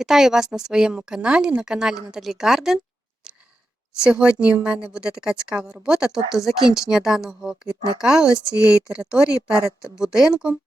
Вітаю вас на своєму каналі, на каналі Наталі Гарден. Сьогодні в мене буде така цікава робота, тобто закінчення даного квітника ось цієї території перед будинком,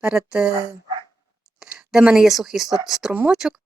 перед, е, де в мене є сухий струмочок.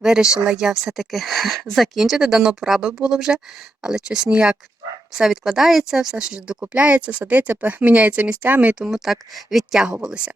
Вирішила я все-таки закінчити, давно пора би було вже, але щось ніяк все відкладається, все щось докупляється, садиться, міняється місцями, і тому так відтягувалося.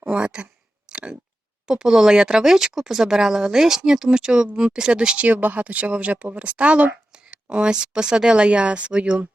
От. Пополола я травичку, позабирала лишнє, тому що після дощів багато чого вже повиростало. Ось посадила я свою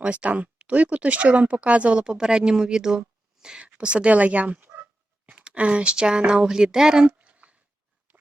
ось там туйку, ту, що вам показувала в попередньому відео. Посадила я е, ще на углі дерен.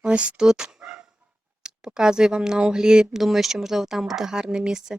Ось тут показую вам на углі. Думаю, що, можливо, там буде гарне місце.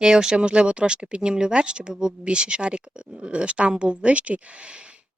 Я його ще, можливо, трошки піднімлю вверх, щоб був більший шарик, е, штам був вищий.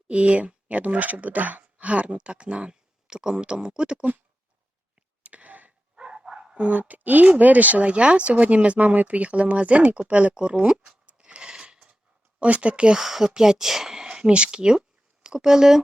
І я думаю, що буде гарно так на такому тому кутику. От. І вирішила я. Сьогодні ми з мамою поїхали в магазин і купили кору. Ось таких 5 мішків купили.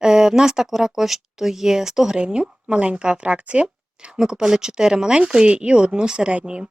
Е, в нас та кора коштує 100 гривень, маленька фракція. Ми купили 4 маленької і одну середньої.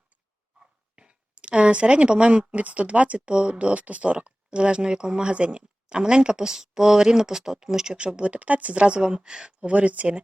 Е, середня, по-моєму, від 120 до 140, залежно в якому магазині. А маленька по, по рівно по 100, тому що якщо будете питатися, зразу вам говорю ціни.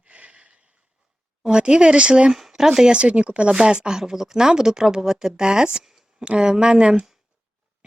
От, і вирішили. Правда, я сьогодні купила без агроволокна, буду пробувати без. Е, В мене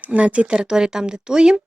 на цій території, там, де туї, в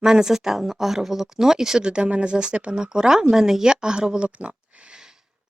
мене застелено агроволокно, і всюди, де в мене засипана кора, в мене є агроволокно.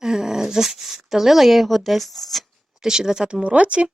Е, Застелила я його десь в 2020 році.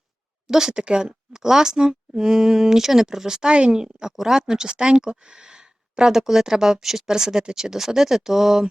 Досить таки класно, нічого не проростає, акуратно, чистенько. Правда, коли треба щось пересадити чи досадити, то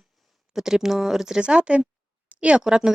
потрібно розрізати і акуратно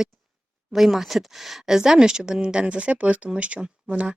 виймати землю, щоб ніде не засипалось, тому що вона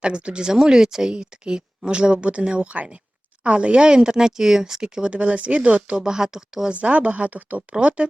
так тоді замулюється і такий, можливо, буде неохайний. Але я в інтернеті, скільки ви дивились відео, то багато хто за, багато хто проти.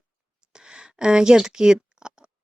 Е, Є такі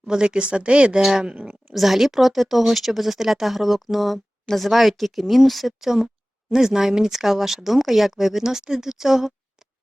великі сади, де взагалі проти того, щоб застеляти агроволокно, називають тільки мінуси в цьому. Не знаю, мені цікава ваша думка, як ви відноситесь до цього.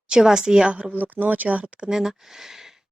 Чи у вас є агроволокно, чи агротканина,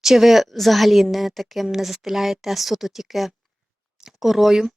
чи ви взагалі не таким не застеляєте, суто тільки корою.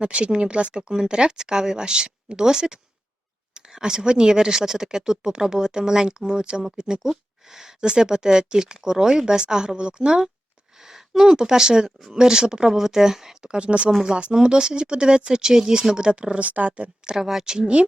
Напишіть мені, будь ласка, в коментарях, цікавий ваш досвід. А сьогодні я вирішила все-таки тут попробувати маленькому цьому квітнику засипати тільки корою, без агроволокна. Ну, по-перше, вирішила попробувати, кажуть, на своєму власному досвіді подивитися, чи дійсно буде проростати трава чи ні,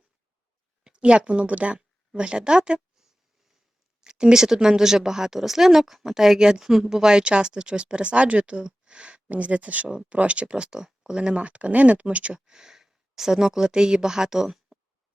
як воно буде виглядати. Тим більше тут в мене дуже багато рослинок, а так як я буваю часто щось пересаджую, то мені здається, що проще просто, коли нема тканини, тому що все одно, коли ти її багато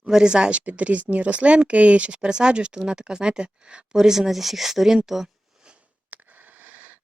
вирізаєш під різні рослинки і щось пересаджуєш, то вона така, знаєте, порізана зі всіх сторін, то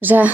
вже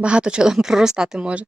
багато чого проростати може.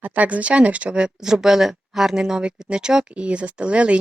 А так, звичайно, якщо ви зробили гарний новий квітничок і застелили,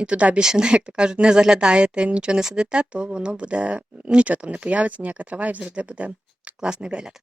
і туди більше, як то кажуть, не заглядаєте, нічого не сидите, то воно буде, нічого там не появиться, ніяка трава, і завжди буде класний вигляд.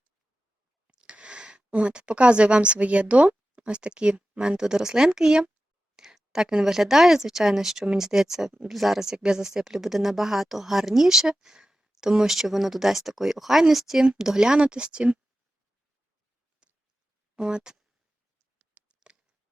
От, показую вам своє до. Ось такі в мене тут рослинки є. Так він виглядає. Звичайно, що мені здається, зараз, як я засиплю, буде набагато гарніше, тому що воно додасть такої охайності, доглянутості. От.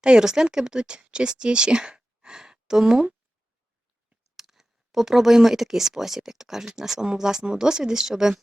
Та й рослинки будуть чистіші. Тому попробуємо і такий спосіб, як то кажуть, на своєму власному досвіді, щоб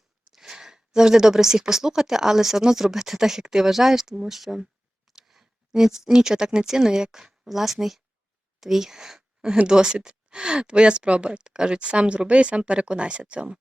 завжди добре всіх послухати, але все одно зробити так, як ти вважаєш, тому що нічого так не цінно, як власний твій досвід, твоя спроба, як то кажуть, сам зроби і сам переконайся цьому.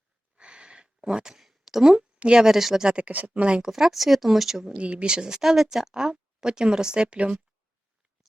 От. Тому я вирішила взяти маленьку фракцію, тому що її більше застелиться, а потім розсиплю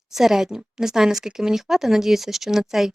середню. Не знаю, наскільки мені хватить. Надіюся, що на цей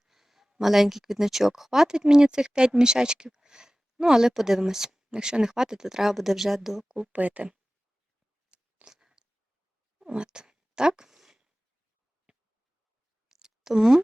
маленький квітничок хватить мені цих 5 мішечків. Ну, але подивимось. Якщо не хватить, то треба буде вже докупити. От, так. Тому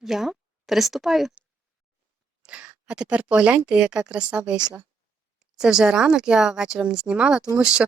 я приступаю. А тепер погляньте, яка краса вийшла. Це вже ранок, я вечором не знімала, тому що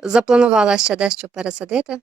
запланувала ще дещо пересадити.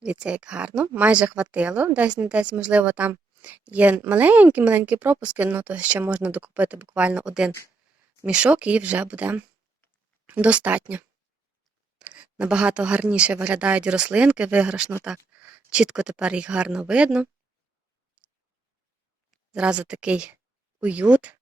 Дивіться, як гарно, майже хватило. Десь не десь, можливо, там є маленькі, маленькі пропуски, ну то ще можна докупити буквально один мішок і вже буде достатньо. Набагато гарніше виглядають рослинки, виграшно так. Чітко тепер їх гарно видно. Зразу такий уют,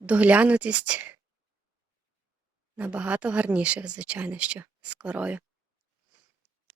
доглянутість. Набагато гарніше, звичайно, що з корою.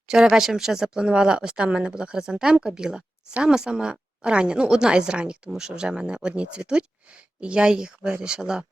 Вчора вечором ще запланувала, ось там в мене була хризантемка біла. Сама-сама рання, ну, одна із ранніх, тому що вже в мене одні цвітуть. І я їх вирішила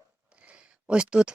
ось тут,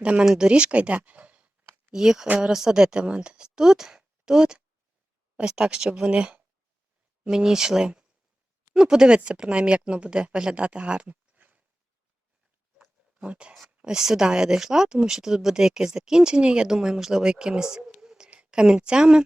де в мене доріжка йде, їх е, розсадити. Тут, тут, ось так, щоб вони мені йшли. Ну, подивитися, принаймні, як воно буде виглядати гарно. От. Ось сюди я дійшла, тому що тут буде якесь закінчення, я думаю, можливо, якимись камінцями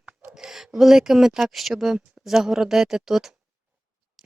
великими, так, щоб загородити тут.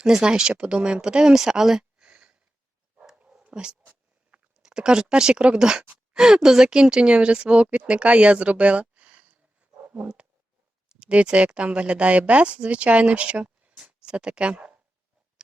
Не знаю, що подумаємо, подивимося, але ось, як то кажуть, перший крок до, до закінчення вже свого квітника я зробила. От. Дивіться, як там виглядає без, звичайно, що все таке,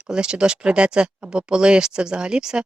коли ще дощ пройдеться або полиєш, це взагалі все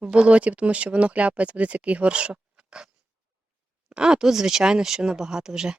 в болоті, тому що воно хляпається, буде такий горшок. А тут, звичайно, що набагато вже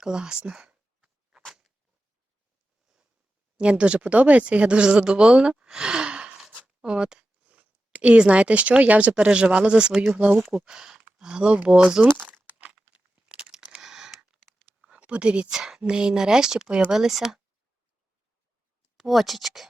класно. Мені дуже подобається, я дуже задоволена. От. І знаєте що? Я вже переживала за свою глауку глобозу. Подивіться, в неї нарешті появилися почечки.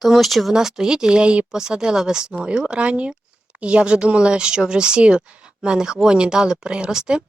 Тому що вона стоїть, і я її посадила весною ранньою. І я вже думала, що вже всі в мене хвойні дали прирости,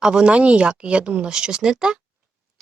а вона ніяк. І я думала, щось не те.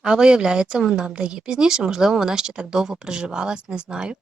А виявляється, вона вдає пізніше, можливо, вона ще так довго приживалась, не знаю,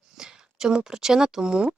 в чому причина, тому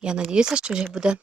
я надіюся, що вже буде.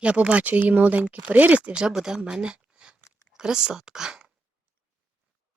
Я побачу її молоденький приріст і вже буде в мене красотка.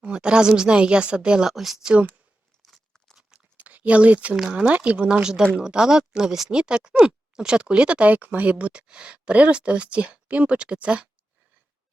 От, разом з нею я садила ось цю ялицю Нана, і вона вже давно дала навесні, так, ну, на початку літа, так як має бути прирости, ось ці пімпочки, це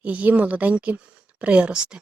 її молоденькі прирости.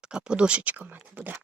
Така подушечка в мене буде.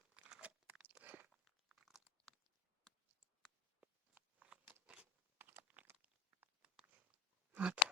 От.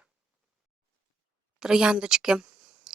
Трояндочки,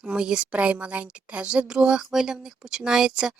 мої спреї маленькі, теж друга хвиля в них починається.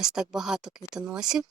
Ось так багато квітоносів.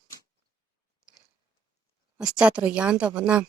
Ось ця троянда, вона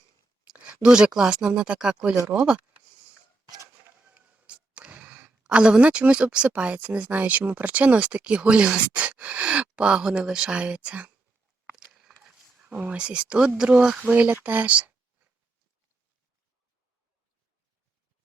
дуже класна, вона така кольорова. Але вона чомусь обсипається. Не знаю, чому причина ось такі голі пагони лишаються. Ось і тут друга хвиля теж.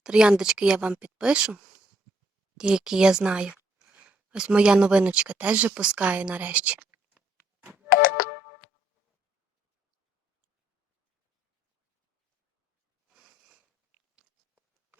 Трояндочки я вам підпишу, ті, які я знаю. Ось моя новиночка теж вже пускає нарешті.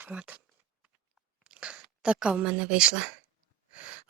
От. Така в мене вийшла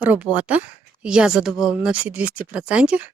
робота. Я задоволена на всі 200%.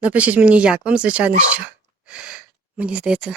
Напишіть мені, як вам, звичайно, що мені здається,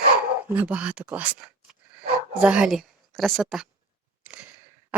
набагато класно. Взагалі, красота.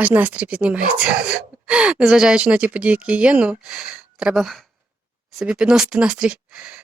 Аж настрій піднімається. Незважаючи на ті події, які є, ну треба собі підносити настрій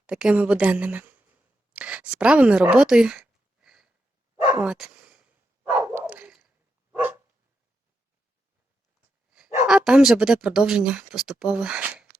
такими буденними справами, роботою. От. А там вже буде продовження поступово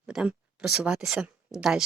будемо просуватися далі.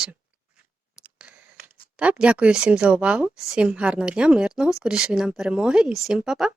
Так, дякую всім за увагу, всім гарного дня, мирного, скорішої нам перемоги і всім па-па!